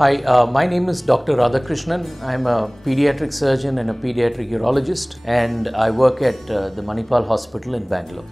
Hi, uh, my name is Dr. Radhakrishnan. I'm a pediatric surgeon and a pediatric urologist, and I work at uh, the Manipal Hospital in Bangalore.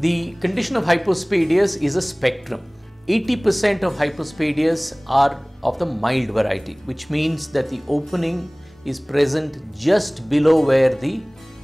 The condition of hypospadias is a spectrum. 80% of hypospadias are of the mild variety, which means that the opening is present just below where the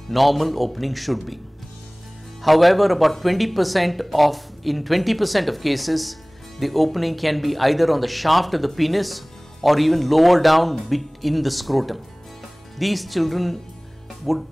normal opening should be. However, about 20% of, in 20% of cases, the opening can be either on the shaft of the penis or even lower down in the scrotum. These children would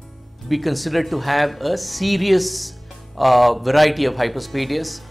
be considered to have a serious uh, variety of hypospadias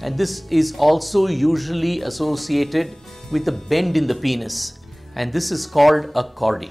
and this is also usually associated with a bend in the penis and this is called a chordee.